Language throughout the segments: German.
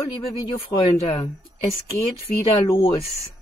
liebe Videofreunde, es geht wieder los.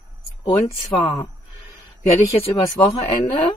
Und zwar werde ich jetzt übers Wochenende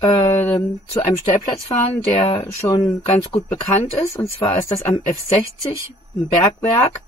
äh, zu einem Stellplatz fahren, der schon ganz gut bekannt ist. Und zwar ist das am F60, ein Bergwerk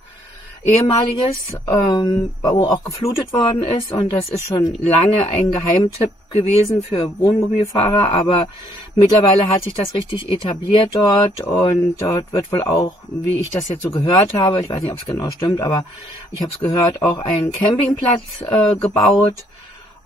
ehemaliges, ähm, wo auch geflutet worden ist. Und das ist schon lange ein Geheimtipp gewesen für Wohnmobilfahrer. Aber mittlerweile hat sich das richtig etabliert dort. Und dort wird wohl auch, wie ich das jetzt so gehört habe, ich weiß nicht, ob es genau stimmt, aber ich habe es gehört, auch ein Campingplatz äh, gebaut.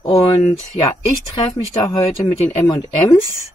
Und ja, ich treffe mich da heute mit den M&Ms.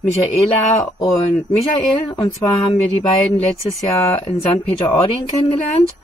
Michaela und Michael. Und zwar haben wir die beiden letztes Jahr in St. Peter-Ording kennengelernt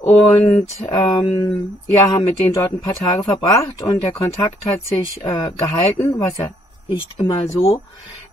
und ähm, ja, haben mit denen dort ein paar Tage verbracht und der Kontakt hat sich äh, gehalten, was ja nicht immer so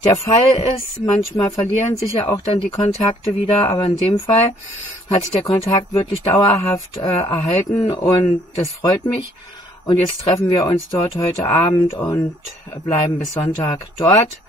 der Fall ist. Manchmal verlieren sich ja auch dann die Kontakte wieder, aber in dem Fall hat sich der Kontakt wirklich dauerhaft äh, erhalten und das freut mich. Und jetzt treffen wir uns dort heute Abend und bleiben bis Sonntag dort.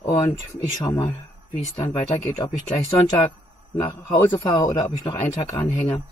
Und ich schaue mal, wie es dann weitergeht, ob ich gleich Sonntag nach Hause fahre oder ob ich noch einen Tag ranhänge.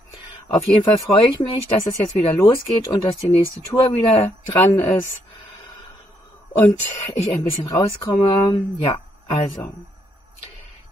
Auf jeden Fall freue ich mich, dass es jetzt wieder losgeht und dass die nächste Tour wieder dran ist und ich ein bisschen rauskomme. Ja, also,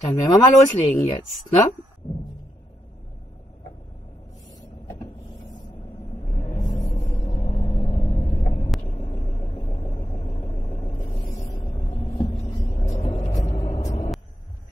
dann werden wir mal loslegen jetzt, ne?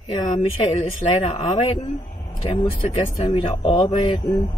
Ja, Michael ist leider arbeiten. Der musste gestern wieder arbeiten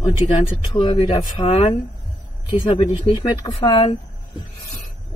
und die ganze Tour wieder fahren. Diesmal bin ich nicht mitgefahren.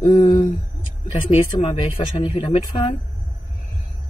Mm, das nächste Mal werde ich wahrscheinlich wieder mitfahren.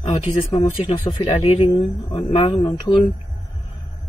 Aber dieses Mal musste ich noch so viel erledigen und machen und tun.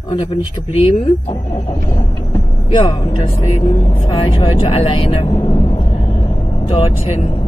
Und da bin ich geblieben. Ja, und deswegen fahre ich heute alleine dorthin.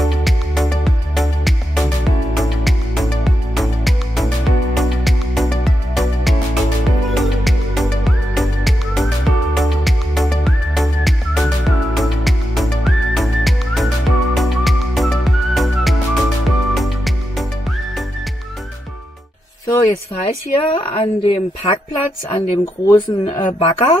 Jetzt fahre ich hier an dem Parkplatz, an dem großen äh, Bagger.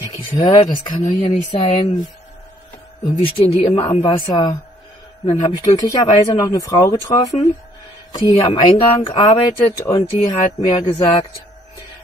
Denke ich, hör, das kann doch hier nicht sein. Irgendwie stehen die immer am Wasser. Und dann habe ich glücklicherweise noch eine Frau getroffen, die hier am Eingang arbeitet und die hat mir gesagt,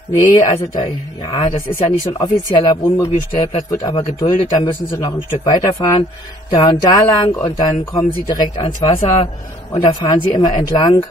nee, also da, ja, das ist ja nicht so ein offizieller Wohnmobilstellplatz, wird aber geduldet, da müssen sie noch ein Stück weiterfahren, da und da lang und dann kommen sie direkt ans Wasser und da fahren sie immer entlang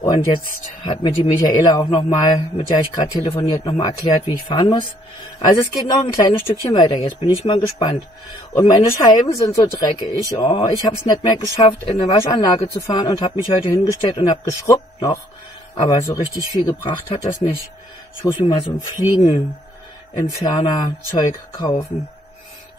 und jetzt hat mir die Michaela auch nochmal, mit der ich gerade telefoniert, nochmal erklärt, wie ich fahren muss. Also es geht noch ein kleines Stückchen weiter. Jetzt bin ich mal gespannt. Und meine Scheiben sind so dreckig. Oh, ich habe es nicht mehr geschafft, in eine Waschanlage zu fahren und habe mich heute hingestellt und habe geschrubbt noch. Aber so richtig viel gebracht hat das nicht. Ich muss mir mal so ein Fliegenentferner-Zeug kaufen.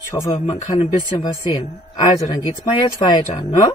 Ich hoffe, man kann ein bisschen was sehen. Also, dann geht's mal jetzt weiter, ne?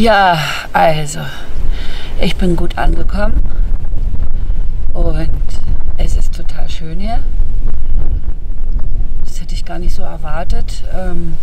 Ja, also, ich bin gut angekommen und es ist total schön hier. Das hätte ich gar nicht so erwartet. Ähm,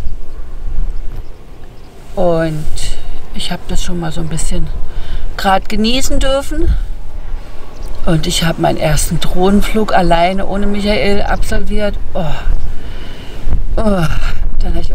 und ich habe das schon mal so ein bisschen gerade genießen dürfen. Und ich habe meinen ersten Drohnenflug alleine ohne Michael absolviert. Oh. Oh.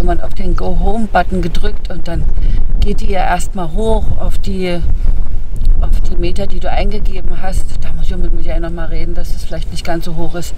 Ich irgendwann auf den Go Home Button gedrückt und dann geht die ja erstmal hoch auf die, auf die Meter, die du eingegeben hast. Da muss ich mit Michael nochmal reden, dass es vielleicht nicht ganz so hoch ist.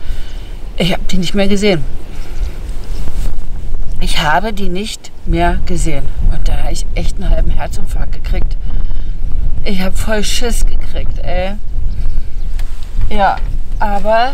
Ich habe die nicht mehr gesehen. Ich habe die nicht mehr gesehen. Und da habe ich echt einen halben Herzinfarkt gekriegt. Ich habe voll Schiss gekriegt, ey. Ja, aber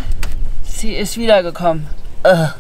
sie ist wiedergekommen. Ugh.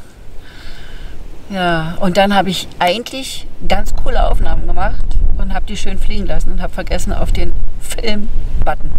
Ja, und dann habe ich eigentlich ganz coole Aufnahmen gemacht und habe die schön fliegen lassen und habe vergessen, auf den Film-Button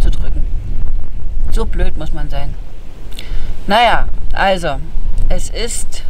zu drücken. So blöd muss man sein. Naja, also, es ist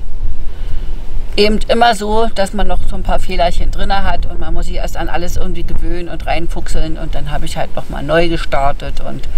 eben immer so, dass man noch so ein paar Fehlerchen drin hat und man muss sich erst an alles irgendwie gewöhnen und reinfuchseln und dann habe ich halt nochmal neu gestartet und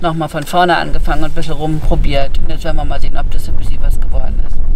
nochmal von vorne angefangen und ein bisschen rumprobiert. Und jetzt werden wir mal sehen, ob das ein bisschen was geworden ist.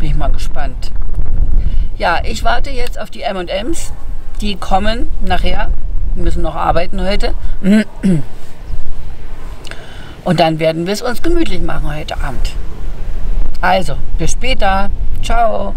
Bin ich mal gespannt. Ja, ich warte jetzt auf die M&M's. Die kommen nachher. Wir müssen noch arbeiten heute. Und dann werden wir es uns gemütlich machen heute Abend. Also, bis später. Ciao.